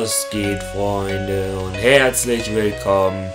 Was geht, Freunde, und herzlich willkommen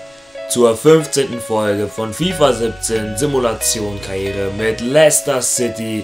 zur 15. Folge von FIFA 17 Simulation Karriere mit Leicester City.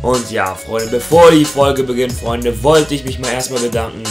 Und ja, Freunde, bevor die Folge beginnt, Freunde, wollte ich mich mal erstmal bedanken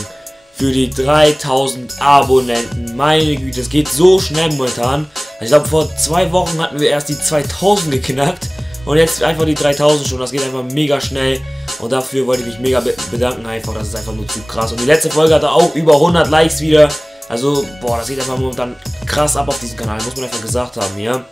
für die 3000 Abonnenten. Meine Güte, es geht so schnell momentan. Ich glaube, vor zwei Wochen hatten wir erst die 2000 geknackt und jetzt einfach die 3000 schon. Das geht einfach mega schnell. Und dafür wollte ich mich mega bedanken einfach. Das ist einfach nur zu krass. Und die letzte Folge hatte auch über 100 Likes wieder. Also, boah, das geht einfach momentan krass ab auf diesem Kanal. Muss man einfach gesagt haben hier.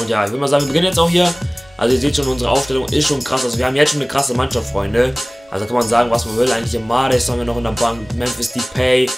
Und ja, ich würde mal sagen, wir beginnen jetzt auch hier. Also ihr seht schon, unsere Aufstellung ist schon krass. Also wir haben jetzt schon eine krasse Mannschaft, Freunde. Also kann man sagen, was man will. Eigentlich im Mares haben wir noch in der Bank, Memphis Depay.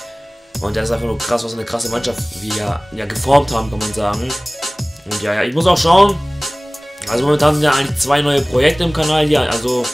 Und das ist einfach nur krass, was eine krasse Mannschaft wir ja geformt haben, kann man sagen. Und ja, ja, ich muss auch schauen. Also momentan sind ja eigentlich zwei neue Projekte im Kanal hier. Also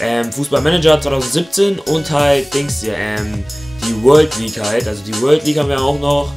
ähm, Fußballmanager 2017 und halt Dings hier, ähm, die World League halt. Also die World League haben wir auch noch.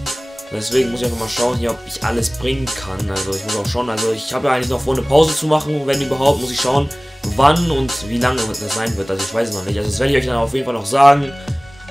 Deswegen muss ich einfach mal schauen hier, ob ich alles bringen kann. Also ich muss auch schauen, also ich habe ja eigentlich noch vor, eine Pause zu machen. Wenn überhaupt, muss ich schauen, wann und wie lange das sein wird. Also ich weiß es noch nicht. Also das werde ich euch dann auf jeden Fall noch sagen.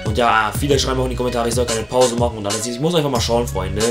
Und ja, viele schreiben auch in die Kommentare, ich soll keine Pause machen und alles. Ich muss einfach mal schauen, Freunde.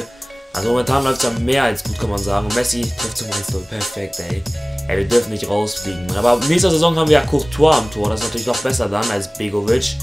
Also momentan läuft es ja mehr als gut, kann man sagen. Und Messi trifft zum 1 Perfekt, ey. Ey, wir dürfen nicht rausfliegen. Aber nächste Saison haben wir ja Courtois am Tor. Das ist natürlich noch besser dann als Begovic.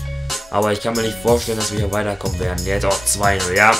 Aber ich kann mir nicht vorstellen, dass wir hier weiterkommen werden. Hat auch 2-0, ja.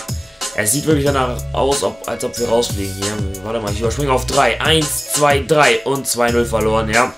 Es sieht wirklich danach aus, ob, als ob wir rausfliegen hier. Warte mal, ich überspringe auf 3. 1, 2, 3 und 2-0 verloren, ja.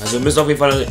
Also wir müssen auf jeden Fall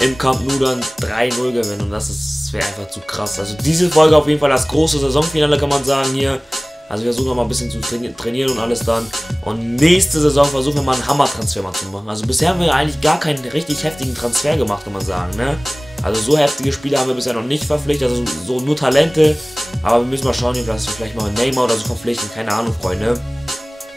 im Camp Nou dann 3-0 gewinnen. Und das wäre einfach zu krass. Also diese Folge auf jeden Fall das große Saisonfinale, kann man sagen hier. Also wir versuchen mal ein bisschen zu trainieren und alles dann. Und nächste Saison versuchen wir mal einen Hammer-Transfer mal zu machen. Also bisher haben wir eigentlich gar keinen richtig heftigen Transfer gemacht, kann man sagen, ne? Also so heftige Spieler haben wir bisher noch nicht verpflichtet, also so nur Talente. Aber wir müssen mal schauen, dass wir vielleicht mal einen Neymar oder so verpflichten, keine Ahnung, Freunde.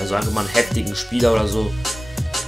Also einfach mal einen heftigen Spieler oder so.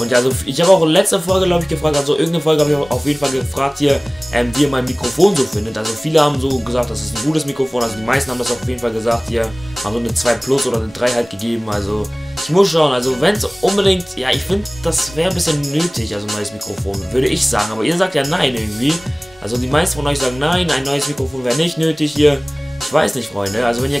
Und also ich habe auch in letzter Folge, glaube ich, gefragt, also irgendeine Folge habe ich auf jeden Fall gefragt hier, ähm, wie ihr mein Mikrofon so findet. Also viele haben so gesagt, das ist ein gutes Mikrofon, also die meisten haben das auf jeden Fall gesagt hier, haben so eine 2 Plus oder eine 3 halt gegeben, also ich muss schauen, also wenn es unbedingt, ja ich finde, das wäre ein bisschen nötig, also ein neues Mikrofon, würde ich sagen, aber ihr sagt ja nein irgendwie. Also die meisten von euch sagen nein, ein neues Mikrofon wäre nicht nötig hier. Ich weiß nicht, Freunde, also wenn ihr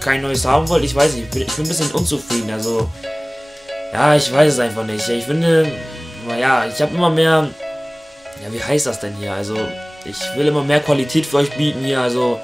kein neues haben wollt, ich weiß nicht, ich bin, ich bin ein bisschen unzufrieden, also ja, ich weiß es einfach nicht. Ich finde, naja, ich habe immer mehr. Ja, wie heißt das denn hier? Also, ich will immer mehr Qualität für euch bieten hier. Also,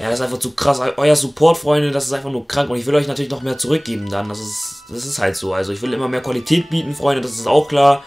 ja, das ist einfach zu krass. Euer Support, Freunde, das ist einfach nur krank. Und ich will euch natürlich noch mehr zurückgeben dann. Das ist, das ist halt so. Also, ich will immer mehr Qualität bieten, Freunde. Das ist auch klar.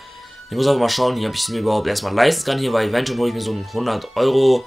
Ich muss aber mal schauen, hier, ob ich es mir überhaupt erstmal leisten kann hier, weil eventuell hole ich mir so ein 100 Euro,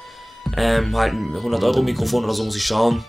ähm, halt ein 100 Euro Mikrofon oder so, muss ich schauen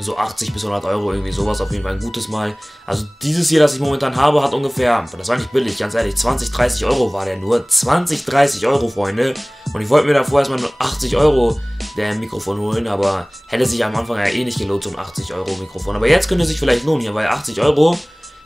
so 80 bis 100 Euro, irgendwie sowas, auf jeden Fall ein gutes Mal. Also dieses hier, das ich momentan habe, hat ungefähr, das war nicht billig, ganz ehrlich, 20, 30 Euro war der nur. 20, 30 Euro, Freunde. Und ich wollte mir davor erstmal nur 80 Euro der Mikrofon holen, aber hätte sich am Anfang ja eh nicht gelohnt, so ein 80 Euro Mikrofon. Aber jetzt könnte sich vielleicht lohnen hier, weil 80 Euro,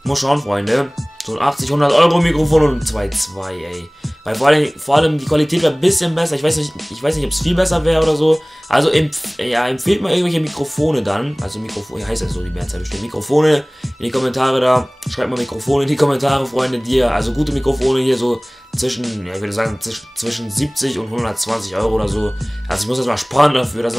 muss schauen, Freunde. So ein 80, 100 Euro Mikrofon und ein 2,2, ey. Weil vor allem, vor allem die Qualität wäre ein bisschen besser. Ich weiß nicht, ich weiß nicht, ob es viel besser wäre oder so. Also empf ja, empfehlt mal irgendwelche Mikrofone dann. Also Mikrofone, heißt das so die Mehrzahl bestimmt. Mikrofone in die Kommentare da. Schreibt mal Mikrofone in die Kommentare, Freunde, die also gute Mikrofone hier so zwischen, ja, ich würde sagen, zwischen 70 und 120 Euro oder so. Also ich muss jetzt mal sparen dafür, das ist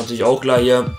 natürlich auch klar hier.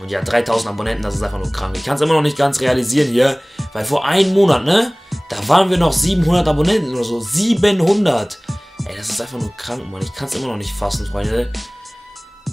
Und ja, 3000 Abonnenten, das ist einfach nur krank. Ich kann es immer noch nicht ganz realisieren hier, weil vor einem Monat, ne? Da waren wir noch 700 Abonnenten oder so. 700! Ey, das ist einfach nur krank, Mann. Ich kann es immer noch nicht fassen, Freunde.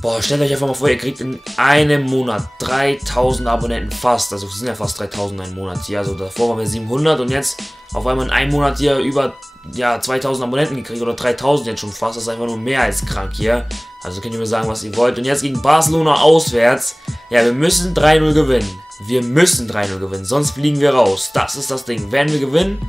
Boah, stellt euch einfach mal vor, ihr kriegt in einem Monat 3000 Abonnenten fast. Also es sind ja fast 3000 in einem Monat hier. Also davor waren wir 700 und jetzt auf einmal in einem Monat hier über ja, 2000 Abonnenten gekriegt oder 3000 jetzt schon fast. Das ist einfach nur mehr als krank hier. Also könnt ihr mir sagen, was ihr wollt. Und jetzt gegen Barcelona auswärts. Ja, wir müssen 3-0 gewinnen. Wir müssen 3-0 gewinnen, sonst fliegen wir raus. Das ist das Ding. Werden wir gewinnen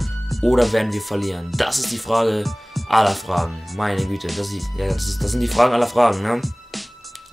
oder werden wir verlieren? Das ist die Frage aller Fragen. Meine Güte, das, ist, ja, das, ist, das sind die Fragen aller Fragen, ne?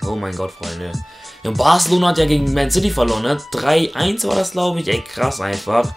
Oh mein Gott, Freunde. Ja, Barcelona hat ja gegen Man City verloren, ne? 3-1 war das, glaube ich. Ey, krass einfach.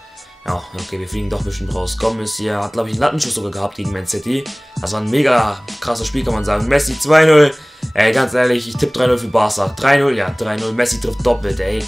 Ja, okay, wir fliegen doch bestimmt raus. Gomez hier hat, glaube ich, einen Lattenschuss sogar gehabt gegen Man City. Das war ein mega krasses Spiel, kann man sagen. Messi 2-0. Ey, ganz ehrlich, ich tippe 3-0 für Barca. 3-0, ja, 3-0. Messi trifft doppelt, ey.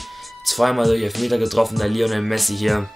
Zweimal durch Elfmeter getroffen, der Lionel Messi hier.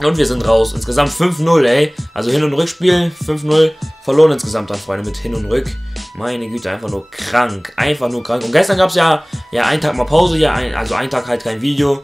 Und wir sind raus. Insgesamt 5-0, ey. Also Hin- und Rückspiel, 5-0. Verloren insgesamt dann, Freunde, mit Hin und Rück. Meine Güte, einfach nur krank. Einfach nur krank. Und gestern gab es ja, ja einen Tag mal Pause, ja, ein, also einen Tag halt kein Video.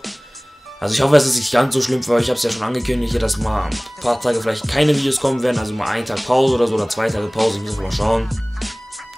Also ich hoffe, es ist nicht ganz so schlimm für euch. Ich habe es ja schon angekündigt, dass mal ein paar Tage vielleicht keine Videos kommen werden. Also mal einen Tag Pause oder so oder zwei Tage Pause. Ich muss mal schauen.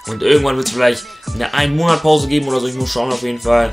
Und irgendwann wird es vielleicht eine ein Monat Pause geben oder so. Ich muss schauen auf jeden Fall.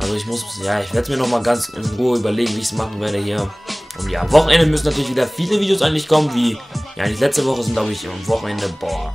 Also ich muss, ja, ich werde es mir nochmal ganz in Ruhe überlegen, wie ich es machen werde hier. Und ja, am Wochenende müssen natürlich wieder viele Videos eigentlich kommen, wie, ja, nicht letzte Woche sind, glaube ich, am Wochenende, boah,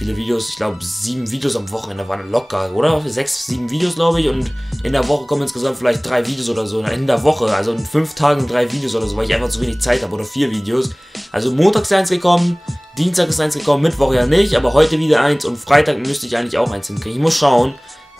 viele Videos, ich glaube, sieben Videos am Wochenende waren locker, oder? Sechs, sieben Videos, glaube ich, und in der Woche kommen insgesamt vielleicht drei Videos oder so, in der Woche, also in fünf Tagen drei Videos oder so, weil ich einfach zu wenig Zeit habe, oder vier Videos. Also Montag ist eins gekommen, Dienstag ist eins gekommen, Mittwoch ja nicht, aber heute wieder eins und Freitag müsste ich eigentlich auch eins hinkriegen. Ich muss schauen.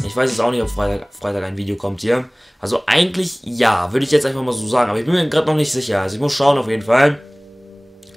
Ich weiß jetzt auch nicht, ob Freitag, Freitag ein Video kommt hier. Also eigentlich ja, würde ich jetzt einfach mal so sagen. Aber ich bin mir gerade noch nicht sicher. Also ich muss schauen auf jeden Fall.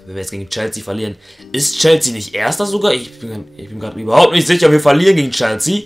Wenn wir jetzt gegen Chelsea verlieren. Ist Chelsea nicht erster sogar? Ich bin, ich bin gerade überhaupt nicht sicher. Wir verlieren gegen Chelsea.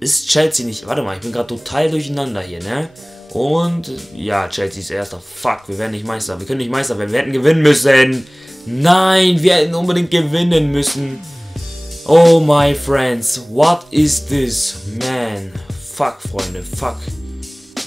Ist Chelsea nicht... Warte mal, ich bin gerade total durcheinander hier, ne? Und ja, Chelsea ist erster. Fuck, wir werden nicht Meister. Wir können nicht Meister werden. Wir hätten gewinnen müssen. Nein, wir hätten unbedingt gewinnen müssen. Oh my friends, what is this? Man, fuck, Freunde, fuck.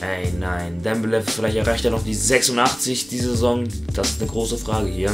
Ey, nein, Dembele, vielleicht erreicht er noch die 86 die Saison. Das ist eine große Frage hier.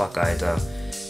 Fuck, Alter.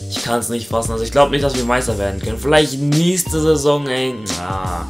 Ich kann es nicht fassen. Also ich glaube nicht, dass wir Meister werden können. Vielleicht nächste Saison, ey. Ah.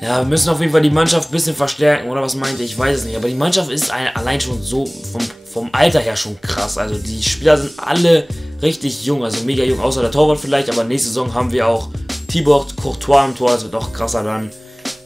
Ja, wir müssen auf jeden Fall die Mannschaft ein bisschen verstärken, oder was meint ihr? Ich weiß es nicht. Aber die Mannschaft ist allein schon so vom, vom Alter her schon krass. Also die Spieler sind alle richtig jung, also mega jung, außer der Torwart vielleicht, aber nächste Saison haben wir auch Thibaut Courtois im Tor, das wird noch krasser dann.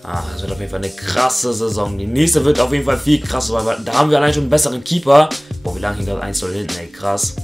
Ah, das wird auf jeden Fall eine krasse Saison. Die nächste wird auf jeden Fall viel krasser, weil da haben wir allein schon einen besseren Keeper. Boah, wir lagen hier gerade 1 0 hinten, ey, krass.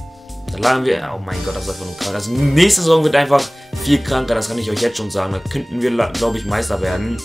Da lagen wir, oh mein Gott, das ist einfach nur krank. Also nächste Saison wird einfach viel kranker, das kann ich euch jetzt schon sagen. Da könnten wir, glaube ich, Meister werden.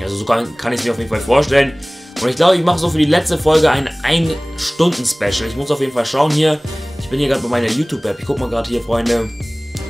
Also so kann, kann ich es mir auf jeden Fall vorstellen. Und ich glaube, ich mache so für die letzte Folge ein 1-Stunden-Special. Ich muss auf jeden Fall schauen hier. Ich bin hier gerade bei meiner YouTube-App. Ich guck mal gerade hier, Freunde,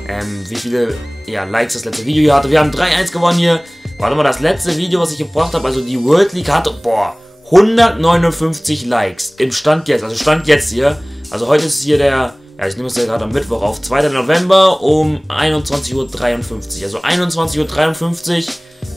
ähm, wie viele ja, Likes das letzte Video hier hatte. Wir haben 3-1 gewonnen hier. Warte mal, das letzte Video, was ich gebracht habe, also die World League hatte, boah, 159 Likes im Stand jetzt. Also Stand jetzt hier. Also heute ist hier der, ja, ich nehme es ja gerade am Mittwoch auf, 2. November um 21.53 Uhr. Also 21.53 Uhr,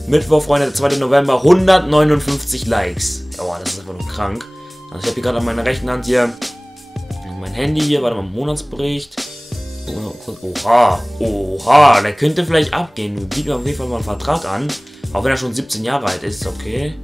Mittwoch, Freunde, der 2. November, 159 Likes. Oh, das ist einfach nur krank. Also ich habe hier gerade an meiner rechten Hand hier mein Handy hier, warte mal, Monatsbericht. Oha, oha, der könnte vielleicht abgehen. Wir bieten auf jeden Fall mal einen Vertrag an. Auch wenn er schon 17 Jahre alt ist, okay.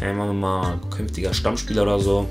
Äh, machen wir mal künftiger Stammspieler oder so.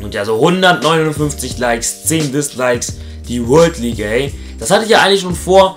Und ja, so 159 Likes, 10 Dislikes, die World League, ey. Das hatte ich ja eigentlich schon vor.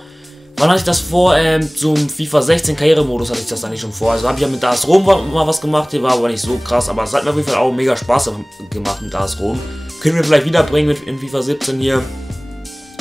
Wann hatte ich das vor? Ähm, zum FIFA 16 Karrieremodus hatte ich das eigentlich schon vor. Also habe ich ja mit Das Rom mal was gemacht. Der war aber nicht so krass. Aber es hat mir auf jeden Fall auch mega Spaß gemacht mit Das Rom. Können wir vielleicht wiederbringen mit in FIFA 17 hier.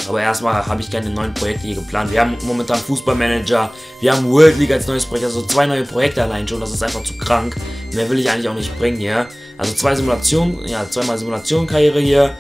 Aber erstmal habe ich keine neuen Projekte hier geplant. Wir haben momentan Fußballmanager, wir haben World League als neues Projekt, also zwei neue Projekte allein schon, das ist einfach zu krank. Mehr will ich eigentlich auch nicht bringen hier. Also zwei Simulationen, ja, zweimal Simulation-Karriere hier.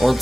Und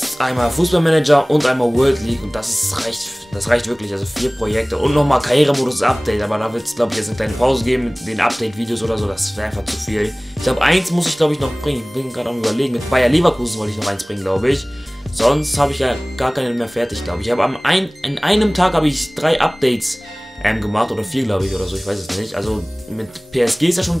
einmal Fußballmanager und einmal World League. Und das ist recht, das reicht wirklich. Also vier Projekte. Und nochmal Karrieremodus-Update. Aber da wird es, glaube ich, jetzt eine kleine Pause geben mit den Update-Videos oder so. Das wäre einfach zu viel. Ich glaube, eins muss ich, glaube ich, noch bringen. Ich bin gerade am überlegen. Mit Bayer Leverkusen wollte ich noch eins bringen, glaube ich. Sonst habe ich ja gar keine mehr fertig, glaube ich. Ich habe am ein, in einem Tag habe ich drei Updates ähm, gemacht. Oder vier, glaube ich, oder so. Ich weiß es nicht. Also mit PSG ist er schon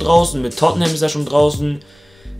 draußen. Mit Tottenham ist er schon draußen.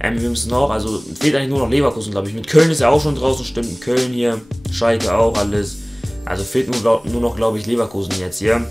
Ähm, wir müssen noch, also fehlt eigentlich nur noch Leverkusen, glaube ich. Mit Köln ist er auch schon draußen, stimmt. In Köln hier, Schalke auch, alles. Also fehlt nur, glaub, nur noch, glaube ich, Leverkusen jetzt hier.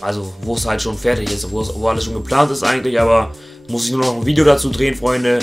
Also, wo es halt schon fertig ist, wo alles schon geplant ist eigentlich, aber muss ich nur noch ein Video dazu drehen, Freunde.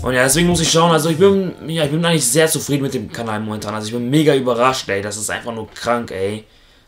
Und ja, deswegen muss ich schauen. Also ich bin, ja, ich bin eigentlich sehr zufrieden mit dem Kanal momentan. Also ich bin mega überrascht, ey. Das ist einfach nur krank, ey.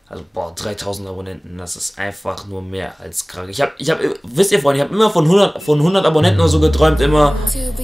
Also, boah, 3000 Abonnenten, das ist einfach nur mehr als krank. Ich habe, ich habe, wisst ihr, Freunde, ich habe immer von 100, von 100 Abonnenten oder so geträumt, immer.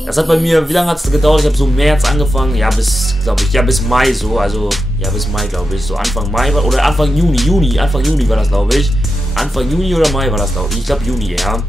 Das hat bei mir, wie lange hat es gedauert? Ich habe so März angefangen, ja, bis, glaube ich, ja, bis Mai so, also, ja, bis Mai, glaube ich, so Anfang Mai war, oder Anfang Juni, Juni, Anfang Juni war das, glaube ich. Anfang Juni oder Mai war das, glaube ich. Ich glaube Juni, ja.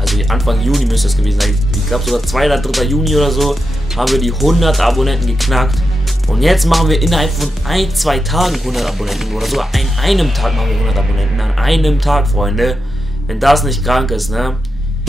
Also Anfang Juni müsste es gewesen sein. Ich glaube sogar 2. oder 3. Juni oder so haben wir die 100 Abonnenten geknackt. Und jetzt machen wir innerhalb von ein, zwei Tagen 100 Abonnenten oder sogar an einem Tag machen wir 100 Abonnenten. An einem Tag, Freunde. Wenn das nicht krank ist, ne?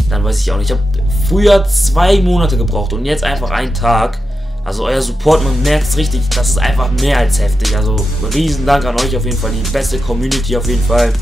Dann weiß ich auch nicht. Ich habe früher zwei Monate gebraucht und jetzt einfach einen Tag. Also euer Support, man merkt es richtig, das ist einfach mehr als heftig. Also riesen Dank an euch auf jeden Fall, die beste Community auf jeden Fall.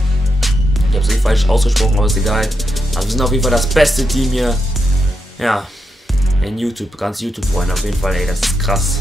Ich habe es falsch ausgesprochen, aber ist egal. Also wir sind auf jeden Fall das beste Team hier. Ja, in YouTube, ganz YouTube-Freunde auf jeden Fall, ey, das ist krass.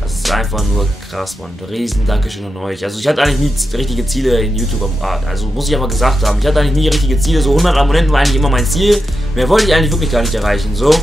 Das ist einfach nur krass, Mann. Riesen Dankeschön an euch. Also ich hatte eigentlich nie richtige Ziele in YouTube. Also muss ich aber gesagt haben. Ich hatte eigentlich nie richtige Ziele. So 100 Abonnenten war eigentlich immer mein Ziel. Mehr wollte ich eigentlich wirklich gar nicht erreichen. So.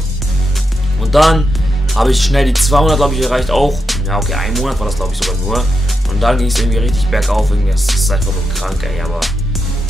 Und dann habe ich schnell die 200, glaube ich, erreicht. Auch. Ja, okay, ein Monat war das, glaube ich, sogar nur. Und dann ging es irgendwie richtig bergauf. Irgendwie, das ist einfach nur krank, ey. Aber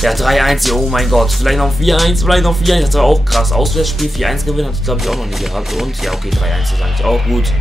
ja, 3-1, oh mein Gott. Vielleicht noch 4-1, vielleicht noch 4-1. Das war auch krass. Auswärtsspiel 4-1 gewinnen ich, glaube ich, auch noch nie gehabt. Und ja, okay, 3-1 ist eigentlich auch gut.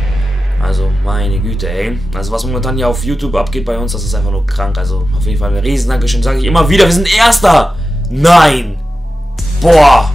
Also, meine Güte, ey. Also, was momentan hier auf YouTube abgeht bei uns, das ist einfach nur krank. Also, auf jeden Fall ein riesen Dankeschön, sage ich immer wieder. Wir sind Erster! Nein! Boah!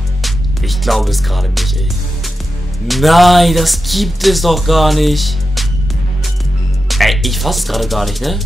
Ich glaube es gerade nicht, ey. Nein, das gibt es doch gar nicht. Ey, ich fasse es gerade gar nicht, ne?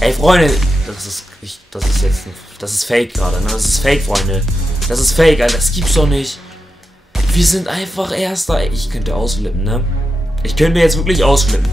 Ey, Freunde, das ist, ich, das ist jetzt, das ist Fake gerade, ne? Das ist Fake, Freunde. Das ist Fake, Alter, das gibt's doch nicht. Wir sind einfach Erster. Ich könnte ausflippen, ne? Ich könnte jetzt wirklich ausflippen.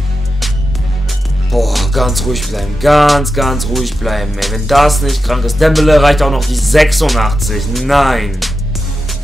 Boah, ganz ruhig bleiben. Ganz, ganz ruhig bleiben, ey. Wenn das nicht krank ist. Dembele reicht auch noch die 86. Nein.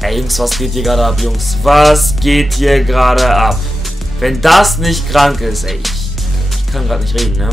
Ey, Jungs, was geht hier gerade ab, Jungs? Was geht hier gerade ab? Wenn das nicht krank ist, ey. Ich, ich kann gerade nicht reden, ne?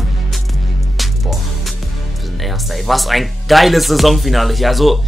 Erster, ey. Was ein geiles Saisonfinale hier. Also,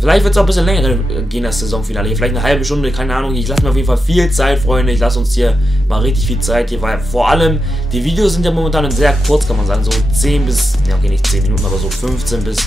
Vielleicht wird es auch ein bisschen länger gehen, das Saisonfinale. Hier vielleicht eine halbe Stunde, keine Ahnung. Ich lasse mir auf jeden Fall viel Zeit, Freunde. Ich lasse uns hier mal richtig viel Zeit hier, weil vor allem die Videos sind ja momentan sehr kurz, kann man sagen. So 10 bis, ja okay, nicht 10 Minuten, aber so 15 bis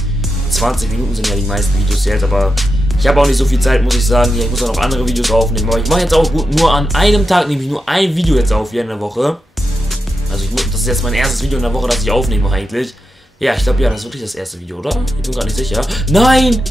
20 Minuten sind ja die meisten Videos jetzt. Aber ich habe auch nicht so viel Zeit, muss ich sagen. Ich muss auch noch andere Videos aufnehmen. Aber ich mache jetzt auch gut, nur an einem Tag nehme ich nur ein Video jetzt auf hier in der Woche. Also ich, das ist jetzt mein erstes Video in der Woche, das ich aufnehme eigentlich. Ja, ich glaube, ja, das ist wirklich das erste Video, oder? Ich bin gar nicht sicher. Nein!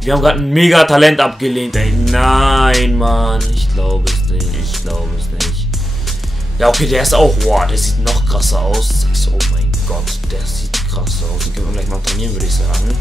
Wir haben gerade ein mega Talent abgelehnt, ey. Nein, Mann. Ich glaube es nicht. Ich glaube es nicht. Ja, okay, der ist auch. Boah, der sieht noch krasser aus. Oh mein Gott, der sieht krass aus. Den können wir gleich mal trainieren, würde ich sagen.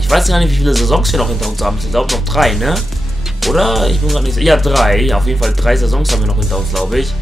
Ich weiß gar nicht, wie viele Saisons wir noch hinter uns haben. Ich glaube noch drei, ne? Oder? Ich bin gerade nicht Ja, drei. Auf jeden Fall drei Saisons haben wir noch hinter uns, glaube ich.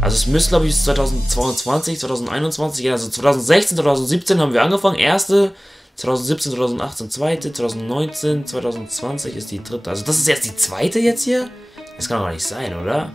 Also es müsste, glaube ich, 2022, 2021, also 2016, 2017 haben wir angefangen. Erste 2017, 2018 zweite, 2019, 2020 ist die dritte. Also das ist jetzt die zweite jetzt hier? Das kann doch gar nicht sein, oder?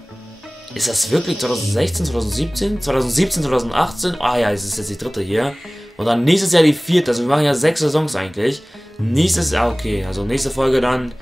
Ist das wirklich 2016, 2017, 2017, 2018? Ah ja, es ist jetzt die dritte hier. Und dann nächstes Jahr die vierte. Also wir machen ja sechs Saisons eigentlich. Nächstes Jahr, okay. Also nächste Folge dann.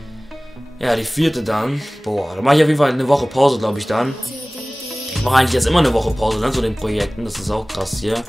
Ja, die vierte dann. Boah, da mache ich auf jeden Fall eine Woche Pause, glaube ich dann. Ich mache eigentlich jetzt immer eine Woche Pause dann zu den Projekten. Das ist auch krass hier.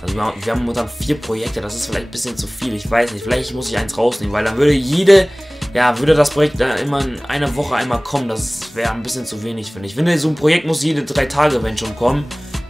Also wir, wir haben momentan vier Projekte, das ist vielleicht ein bisschen zu viel. Ich weiß nicht, vielleicht muss ich eins rausnehmen, weil dann würde jede, ja, würde das Projekt dann immer in einer Woche einmal kommen. Das wäre ein bisschen zu wenig, finde ich. Ich finde, so ein Projekt muss jede drei Tage, wenn schon, kommen.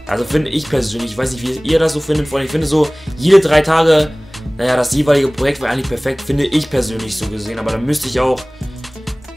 Also finde ich persönlich, ich weiß nicht, wie ihr das so findet, Freunde. Ich finde so, jede drei Tage, naja, das jeweilige Projekt wäre eigentlich perfekt, finde ich persönlich so gesehen. Aber dann müsste ich auch,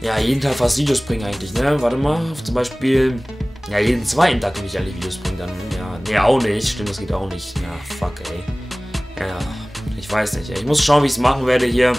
ja, jeden Tag fast Videos bringen eigentlich, ne? Warte mal, zum Beispiel, ja, jeden zweiten Tag könnte ich alle Videos bringen dann. Ja, nee, auch nicht. Stimmt, das geht auch nicht. Ja, fuck, ey. Ja, ich weiß nicht. Ich muss schauen, wie ich es machen werde hier.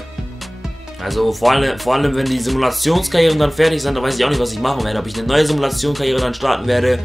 Also vor allem, vor allem, wenn die Simulationskarrieren dann fertig sind, dann weiß ich auch nicht, was ich machen werde. Ob ich eine neue Simulationskarriere dann starten werde.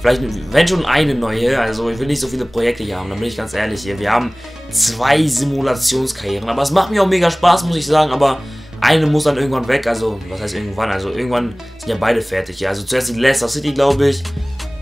Vielleicht, wenn schon eine neue. Also ich will nicht so viele Projekte hier haben, dann bin ich ganz ehrlich hier. Wir haben zwei Simulationskarrieren. Aber es macht mir auch mega Spaß, muss ich sagen. Aber eine muss dann irgendwann weg, also was heißt irgendwann? Also irgendwann sind ja beide fertig. Ja, also zuerst die Leicester City, glaube ich.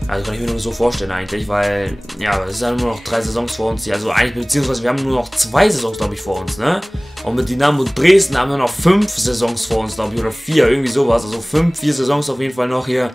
Also kann ich mir nur so vorstellen eigentlich, weil ja, es sind ja nur noch drei Saisons vor uns hier. Also eigentlich beziehungsweise wir haben nur noch zwei Saisons, glaube ich, vor uns, ne? Und mit Dynamo Dresden haben wir noch fünf Saisons vor uns, glaube ich, oder vier, irgendwie sowas. Also fünf, vier Saisons auf jeden Fall noch hier.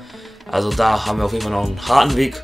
Also da haben wir auf jeden Fall noch einen harten Weg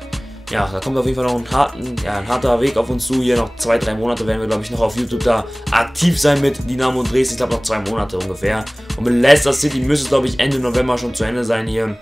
ja, da kommt auf jeden Fall noch ein, harten, ja, ein harter Weg auf uns zu. Hier noch zwei, drei Monate werden wir, glaube ich, noch auf YouTube da aktiv sein mit Dynamo Dresden. Ich glaube, noch zwei Monate ungefähr. Und mit Leicester City müsste es, glaube ich, Ende November schon zu Ende sein hier.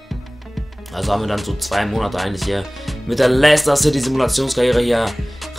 Also haben wir dann so zwei Monate eigentlich hier mit der Leicester City Simulationskarriere hier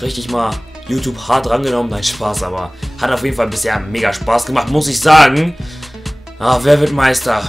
richtig mal YouTube hart rangenommen. Nein, Spaß, aber hat auf jeden Fall bisher mega Spaß gemacht, muss ich sagen. Ah, wer wird Meister?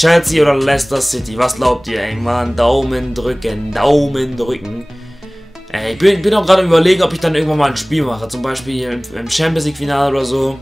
Chelsea oder Leicester City? Was glaubt ihr, ey, Mann? Daumen drücken, Daumen drücken. Ey, ich bin, bin auch gerade überlegen, ob ich dann irgendwann mal ein Spiel mache. Zum Beispiel im, im Champions League Finale oder so.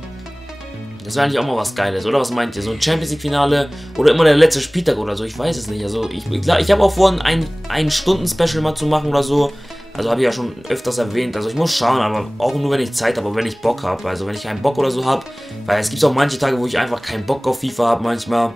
Das wäre eigentlich auch mal was Geiles, oder? Was meint ihr? So ein Champions League-Finale oder immer der letzte Spieltag oder so? Ich weiß es nicht. Also, ich, ich, habe auch vor, ein, ein Stunden-Special mal zu machen oder so. Also habe ich ja schon öfters erwähnt. Also ich muss schauen, aber auch nur wenn ich Zeit habe, aber wenn ich Bock habe. Also wenn ich keinen Bock oder so habe. Weil es gibt auch manche Tage, wo ich einfach keinen Bock auf FIFA habe manchmal.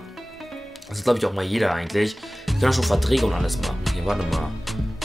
Das glaube ich auch mal jeder eigentlich. Ich kann auch schon Verträge und alles machen. Hier, warte mal.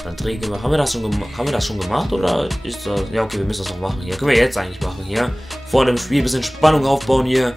Verträge, haben wir das schon haben wir das schon gemacht oder ist das. Ja okay, wir müssen das noch machen hier. Können wir jetzt eigentlich machen hier. Vor dem Spiel ein bisschen Spannung aufbauen hier.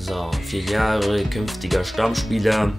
So, vier Jahre, künftiger Stammspieler.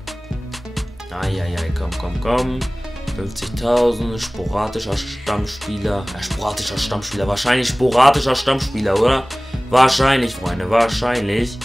Eieiei, komm, komm, komm. 50.000, sporadischer Stammspieler. Ja, sporadischer Stammspieler. Wahrscheinlich sporadischer Stammspieler, oder? Wahrscheinlich, Freunde, wahrscheinlich.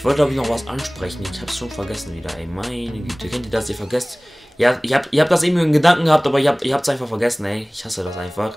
Ich wollte, glaube ich, noch was ansprechen. Ich habe es schon vergessen wieder, ey. Meine Güte, kennt ihr das? Ihr vergesst. Ja, ich habe ihr habt das eben in Gedanken gehabt, aber ihr habt es einfach vergessen, ey. Ich hasse das einfach.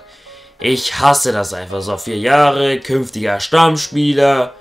Ich hasse das einfach. So, vier Jahre, künftiger Stammspieler.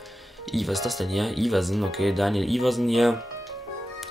I, was ist das denn hier? Iversen, okay, Daniel Iversen hier.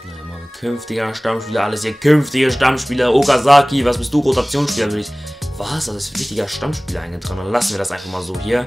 Ja, mal künftiger Stammspieler, alles hier. Künftige Stammspieler, Okazaki, was bist du? Rotationsspieler, würde ich. Was? Das ist wichtiger Stammspieler eingetragen. Dann lassen wir das einfach mal so hier.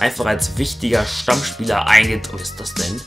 Einfach als wichtiger Stammspieler eingetragen. Was ist das denn?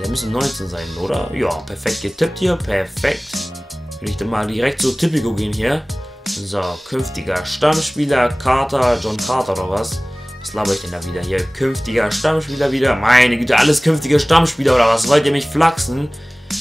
Der müsste 19 sein, oder? Ja, perfekt getippt hier. Perfekt. Will ich dann mal direkt zu Typico gehen hier. So, künftiger Stammspieler, Carter, John Carter oder was? Was laber ich denn da wieder hier? Künftiger Stammspieler wieder? Meine Güte, alles künftige Stammspieler oder was? Wollt ihr mich flachsen?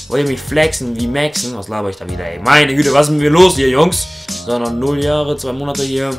Wollt ihr mich flexen wie Maxen? Was laber ich da wieder, ey? Meine Güte, was ist mit mir los hier, Jungs? Sondern 0 Jahre, 2 Monate hier.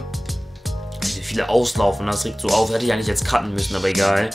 Viele auslaufen, das regt so auf. Hätte ich eigentlich jetzt cutten müssen, aber egal.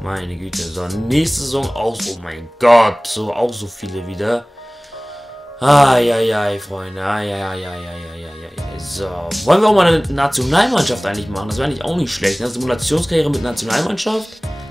Meine Güte. So, nächste Saison auch. Oh mein Gott. So, auch so viele wieder. Eieiei, Freunde. Eieiei. So. Wollen wir auch mal eine Nationalmannschaft eigentlich machen? Das wäre eigentlich auch nicht schlecht. Ne? Simulationskarriere mit Nationalmannschaft.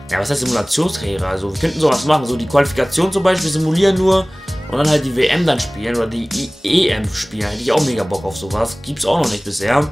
Ja, was heißt Simulationskarriere? Also, wir könnten sowas machen. So die Qualifikation zum Beispiel simulieren nur. Und dann halt die WM dann spielen. Oder die EM spielen. Hätte ich auch mega Bock auf sowas. Gibt's auch noch nicht bisher.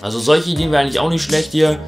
Also, solche Ideen wären eigentlich auch nicht schlecht hier.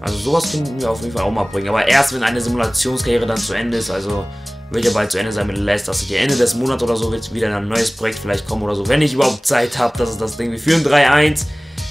Also sowas könnten wir auf jeden Fall auch mal bringen. Aber erst, wenn eine Simulationskarriere dann zu Ende ist. Also wird ja bald zu Ende sein mit Last, dass ich Ende des Monats oder so wird wieder ein neues Projekt vielleicht kommen oder so. Wenn ich überhaupt Zeit habe, das ist das Ding. Wir führen 3-1.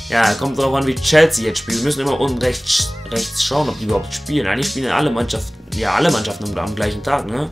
Ja, kommt drauf an, wie Chelsea jetzt spielt. Wir müssen immer unten rechts, rechts schauen, ob die überhaupt spielen. Eigentlich spielen alle Mannschaften, ja, alle Mannschaften am gleichen Tag, ne?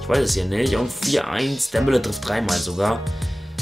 Ich weiß es hier nicht. Und 4-1, der Müller trifft dreimal sogar.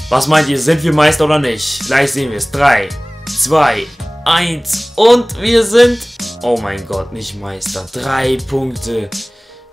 Was meint ihr, sind wir Meister oder nicht? Gleich sehen wir es. 3, 2, 1 und wir sind... Oh mein Gott, nicht Meister. Drei Punkte.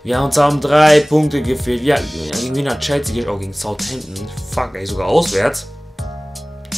Wir uns haben drei Punkte gefehlt. Ja, gegen hat Chelsea geht auch gegen Southampton. Fuck, ey, sogar auswärts.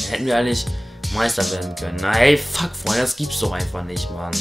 Hätten wir eigentlich Meister werden können. Hey, fuck, Freunde, das gibt's doch einfach nicht, Mann.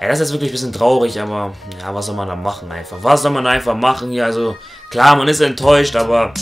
Ja, das ist wirklich ein bisschen traurig, aber ja, was soll man da machen einfach? Was soll man einfach machen hier? Also, klar, man ist enttäuscht, aber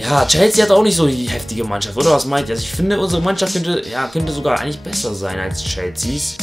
ja, Chelsea hat auch nicht so die heftige Mannschaft, oder was meint ihr? Also ich finde, unsere Mannschaft könnte, ja, könnte sogar eigentlich besser sein als Chelseas.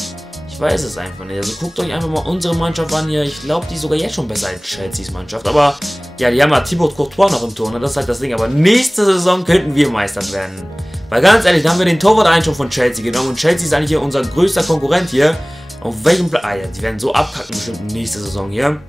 Ich weiß es einfach nicht. Also guckt euch einfach mal unsere Mannschaft an hier. Ich glaube, die ist sogar jetzt schon besser als Chelseas Mannschaft. Aber ja, die haben ja Thibaut Courtois noch im Tor. Ne? Das ist halt das Ding. Aber nächste Saison könnten wir Meister werden. Weil ganz ehrlich, da haben wir den Torwart eigentlich schon von Chelsea genommen. Und Chelsea ist eigentlich hier unser größter Konkurrent hier. Auf welchem Platz? Ah ja, die werden so abkacken bestimmt nächste Saison hier.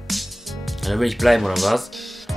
Ja, da will ich bleiben, oder was?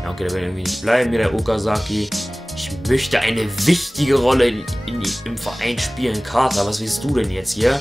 Ja, okay, da will irgendwie nicht bleiben. Hier der Okazaki. Ich möchte eine wichtige Rolle in, in, im Verein spielen. Carter, was willst du denn jetzt hier?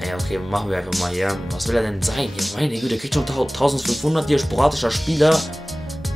Ey, okay, machen wir einfach mal hier. Was will er denn sein? Hier, meine Güte, der kriegt schon 1500 hier sporadischer Spieler.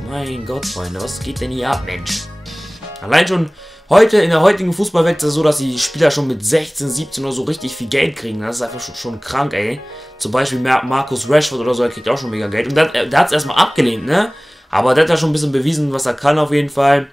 Mein Gott, Freunde, was geht denn hier ab, Mensch? Allein schon heute in der heutigen Fußballwelt ist es so, dass die Spieler schon mit 16, 17 oder so richtig viel Geld kriegen. Das ist einfach schon, schon krank, ey. Zum Beispiel Markus Rashford oder so, er kriegt auch schon mega Geld. Und der, der hat es erstmal abgelehnt, ne? Aber der hat ja schon ein bisschen bewiesen, was er kann auf jeden Fall.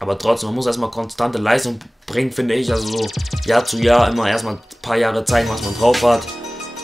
Aber trotzdem, man muss erstmal konstante Leistung bringen, finde ich. Also so Jahr zu Jahr immer erstmal ein paar Jahre zeigen, was man drauf hat.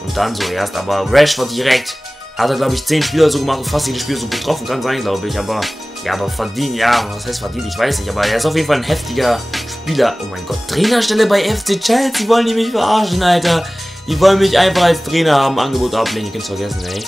Und dann so erst. Aber Rashford direkt hat er, glaube ich, 10 Spieler so gemacht und fast jedes Spiel so getroffen. Kann sein, glaube ich. Aber ja, aber verdient, ja, was heißt verdient? Ich weiß nicht. Aber er ist auf jeden Fall ein heftiger Spieler. Oh mein Gott, Trainerstelle bei FC Chelsea. Wollen die mich verarschen, Alter? Die wollen mich einfach als Trainer haben. Angebot ablehnen. Ich kann es vergessen, ey.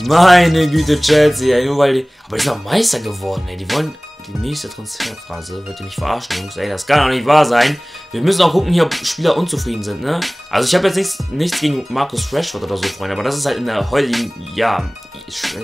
Meine Güte, Chelsea, ey. Nur weil die. Aber die sind auch Meister geworden, ey. Die wollen die nächste Transferphase. Wird ihr mich verarschen, Jungs? Ey, das kann doch nicht wahr sein. Wir müssen auch gucken hier, ob Spieler unzufrieden sind, ne? Also ich habe jetzt nichts, nichts gegen Markus Rashford oder so, Freunde. Aber das ist halt in der heutigen, ja,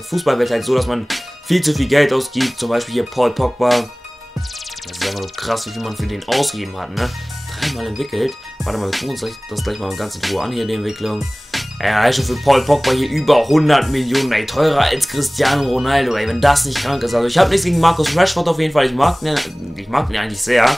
Fußballwelt halt so, dass man viel zu viel Geld ausgibt. Zum Beispiel hier Paul Pogba. Das ist einfach so krass, wie viel man für den ausgegeben hat, ne? Dreimal entwickelt. Warte mal, wir gucken uns das gleich mal ganz in Ruhe an hier, die Entwicklung. Er schon für Paul Pogba hier über 100 Millionen, ey, teurer als Cristiano Ronaldo, ey, wenn das nicht krank ist. Also ich habe nichts gegen Markus Rashford auf jeden Fall, ich mag den, ich mag den eigentlich sehr.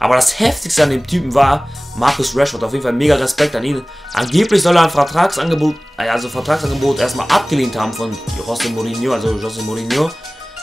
Aber das Heftigste an dem Typen war, Markus Rashford, auf jeden Fall mega Respekt an ihn. Angeblich soll er ein Vertragsangebot, äh, also Vertragsangebot erstmal abgelehnt haben von José Mourinho, also José Mourinho.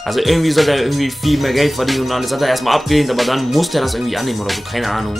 Also irgendwie sollte er irgendwie viel mehr Geld verdienen und alles hat er erstmal abgelehnt, aber dann musste er das irgendwie annehmen oder so, keine Ahnung.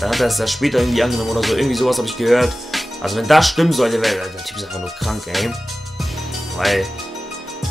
Dann hat er es ja später irgendwie angenommen oder so, irgendwie sowas habe ich gehört. Also wenn das stimmen sollte, wäre der Typ ist einfach nur krank, ey. Weil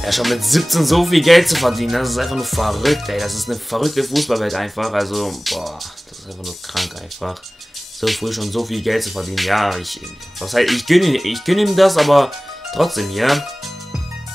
er schon mit 17 so viel Geld zu verdienen, das ist einfach nur verrückt, ey. Das ist eine verrückte Fußballwelt einfach. Also, boah, das ist einfach nur krank einfach. So früh schon so viel Geld zu verdienen. Ja, ich, was heißt, ich gönne, ich gönne ihm das, aber trotzdem, ja.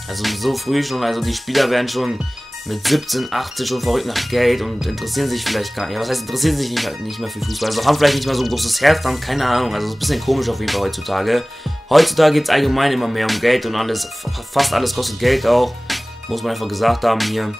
Also so früh schon, also die Spieler werden schon mit 17, 18 schon verrückt nach Geld und interessieren sich vielleicht gar nicht. Ja, was heißt, interessieren sich nicht, nicht mehr für Fußball. Also haben vielleicht nicht mehr so ein großes Herz, dann keine Ahnung. Also ist ein bisschen komisch auf jeden Fall heutzutage. Heutzutage geht es allgemein immer mehr um Geld und alles, fast alles kostet Geld auch. Muss man einfach gesagt haben hier.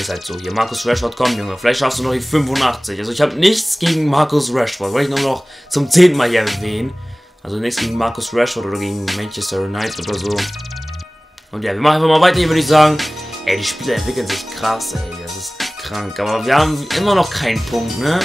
Ist halt so. Hier, Markus Rashford, komm, Junge. Vielleicht schaffst du noch die 85. Also ich habe nichts gegen Markus Rashford. Wollte ich nur noch zum 10. Mal hier erwähnen. Also nichts gegen Markus Rashford oder gegen Manchester United oder so. Und ja, wir machen einfach mal weiter hier, würde ich sagen. Ey, die Spieler entwickeln sich krass, ey. Das ist krank. Aber wir haben immer noch keinen Punkt, ne?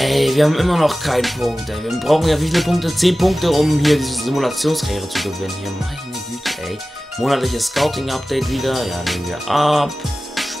Ey, wir haben immer noch keinen Punkt, ey. Wir brauchen ja wie viele Punkte? 10 Punkte, um hier diese Simulationskarriere zu gewinnen. Hier, meine Güte, ey. Monatliches Scouting-Update wieder. Ja, nehmen wir ab.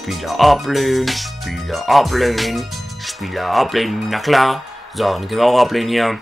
Spieler ablehnen, Spieler ablehnen, Spieler ablehnen, na klar. So, dann können wir auch ablehnen hier.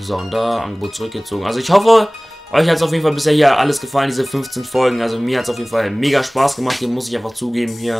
So, und da Angebot zurückgezogen. Also ich hoffe, euch hat es auf jeden Fall bisher hier alles gefallen, diese 15 Folgen. Also mir hat es auf jeden Fall mega Spaß gemacht. Hier muss ich einfach zugeben hier.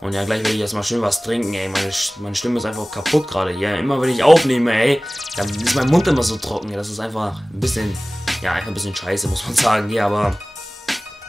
Und ja, gleich werde ich erstmal schön was trinken, ey. Meine, meine Stimme ist einfach kaputt gerade hier. Immer wenn ich aufnehme, ey, dann ist mein Mund immer so trocken. Das ist einfach ein bisschen, ja, einfach ein bisschen scheiße, muss man sagen. Ja, aber,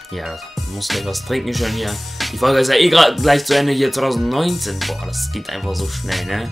ja, muss gleich was trinken schon hier. Die Folge ist ja eh gerade gleich zu Ende hier 2019. Boah, das geht einfach so schnell, ne?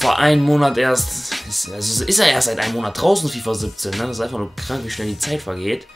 Vor einem Monat erst, ist, also ist er erst seit einem Monat draußen, FIFA 17, ne? Das ist einfach nur krank, wie schnell die Zeit vergeht.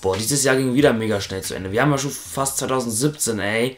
Boah, dieses Jahr ging wieder mega schnell zu Ende. Wir haben ja schon fast 2017, ey.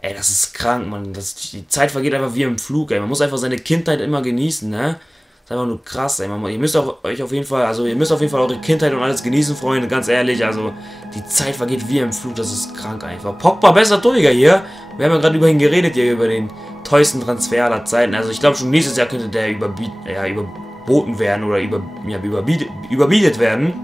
Ey, das ist krank, man. Das, die Zeit vergeht einfach wie im Flug, ey. Man muss einfach seine Kindheit immer genießen, ne? Das ist einfach nur krass, ey. Man, ihr müsst auch euch auf jeden Fall, also ihr müsst auf jeden Fall eure Kindheit und alles genießen, Freunde, ganz ehrlich. Also, die Zeit vergeht wie im Flug, das ist krank einfach. Pogba, besser Torjäger hier. Wir haben ja gerade über ihn geredet hier, über den teuersten Transfer aller Zeiten. Also ich glaube schon nächstes Jahr könnte der ja, überboten werden oder über, ja, überbietet, überbietet werden.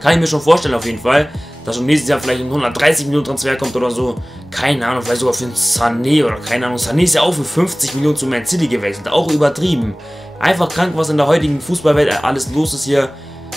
Kann ich mir schon vorstellen auf jeden Fall. Dass schon nächstes Jahr vielleicht ein 130 Millionen Transfer kommt oder so. Keine Ahnung, vielleicht sogar für einen Sané oder keine Ahnung. Sané ist ja auch für 50 Millionen zu Man City gewechselt. Auch übertrieben. Einfach krank, was in der heutigen Fußballwelt alles los ist hier.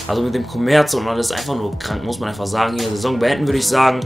Also mit dem Kommerz und alles einfach nur krank, muss man einfach sagen. Hier Saison beenden, würde ich sagen.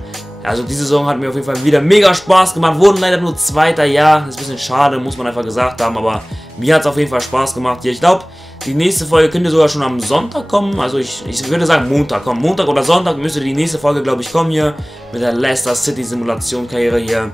Also diese Saison hat mir auf jeden Fall wieder mega Spaß gemacht. Wurden leider nur zweiter Jahr. Ist ein bisschen schade, muss man einfach gesagt haben. Aber mir hat es auf jeden Fall Spaß gemacht hier. Ich glaube, die nächste Folge könnte sogar schon am Sonntag kommen. Also ich, ich würde sagen Montag kommen. Montag oder Sonntag müsste die nächste Folge, glaube ich, kommen hier. Mit der Leicester City Simulation Karriere hier.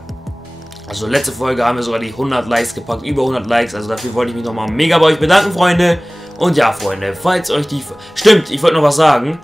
Also letzte Folge haben wir sogar die 100 Likes gepackt. Über 100 Likes. Also dafür wollte ich mich nochmal mega bei euch bedanken, Freunde. Und ja, Freunde, falls euch die... Stimmt, ich wollte noch was sagen.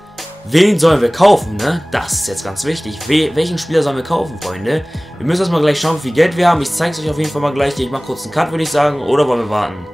Wen sollen wir kaufen, ne? Das ist jetzt ganz wichtig. We welchen Spieler sollen wir kaufen, Freunde? Wir müssen erstmal gleich schauen, wie viel Geld wir haben. Ich zeige es euch auf jeden Fall mal gleich. Ich mache kurz einen Cut, würde ich sagen. Oder wollen wir warten?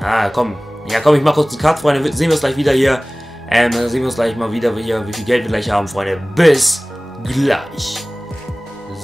Ah, komm. Ja, komm, ich mache kurz einen Cut, Freunde. Sehen wir uns gleich wieder hier. Ähm, dann sehen wir uns gleich mal wieder hier, wie viel Geld wir gleich haben, Freunde. Bis gleich.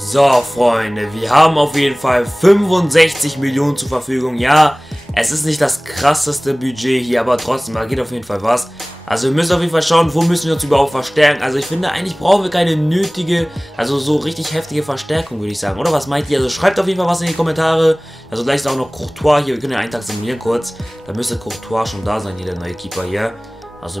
So, Freunde, wir haben auf jeden Fall 65 Millionen zur Verfügung. Ja, es ist nicht das krasseste Budget hier, aber trotzdem, da geht auf jeden Fall was. Also wir müssen auf jeden Fall schauen, wo müssen wir uns überhaupt verstärken. Also ich finde, eigentlich brauchen wir keine nötige, also so richtig heftige Verstärkung, würde ich sagen. Oder was meint ihr? Also schreibt auf jeden Fall was in die Kommentare. Also gleich ist auch noch Courtois hier. Wir können ja einen Tag simulieren kurz. Da müsste Courtois schon da sein, hier der neue Keeper hier. Also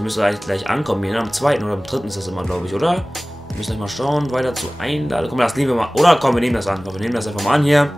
müsste eigentlich gleich ankommen hier. Ne? Am zweiten oder am dritten ist das immer, glaube ich, oder? Wir müssen gleich mal schauen. Weiter zu einladen. Komm, das nehmen wir mal. Oder komm, wir nehmen das an. Wir nehmen das einfach mal an hier.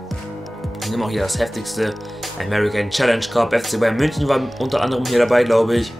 Wir nehmen auch hier das heftigste American Challenge Cup. FC Bayern München war unter anderem hier dabei, glaube ich.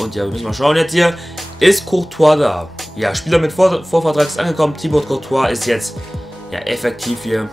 Und ja, wir müssen mal schauen jetzt hier. Ist Courtois da? Ja, Spieler mit Vor Vorvertrag ist angekommen. Thibaut Courtois ist jetzt ja effektiv hier.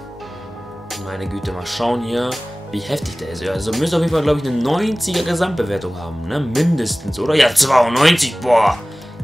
Meine Güte, mal schauen hier, wie heftig der ist. Also müsste auf jeden Fall, glaube ich, eine 90er Gesamtbewertung haben, ne? Mindestens, oder? Ja, 92, boah.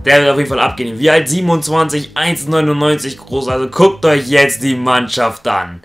Der wird auf jeden Fall abgehen. Wie alt? 27, 1,99 groß. Also guckt euch jetzt die Mannschaft an.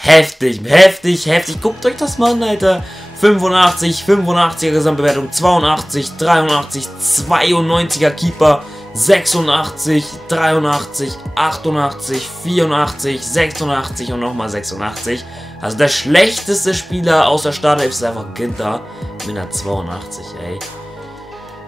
Heftig, heftig, heftig. Guckt euch das mal an, Alter. 85, 85er Gesamtbewertung, 82, 83, 92er Keeper, 86, 83, 88, 84, 86 und nochmal 86. Also der schlechteste Spieler aus der Startelf ist einfach Ginter mit einer 82, ey.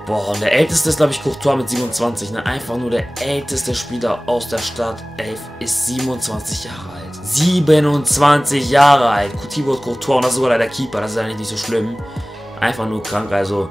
Boah, und der älteste ist, glaube ich, Courtois mit 27. Ne? Einfach nur der älteste Spieler aus der Startelf ist 27 Jahre alt. 27 Jahre alt. Thibaut Courtois und das ist sogar der Keeper. Das ist eigentlich nicht so schlimm. Einfach nur krank, also...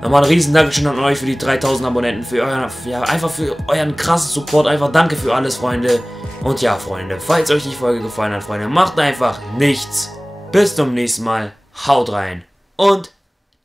Nochmal ein riesen Dankeschön an euch für die 3000 Abonnenten, für euren, ja, einfach für euren krassen Support, einfach danke für alles, Freunde. Und ja, Freunde, falls euch die Folge gefallen hat, Freunde, macht einfach nichts. Bis zum nächsten Mal, haut rein und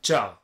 ciao.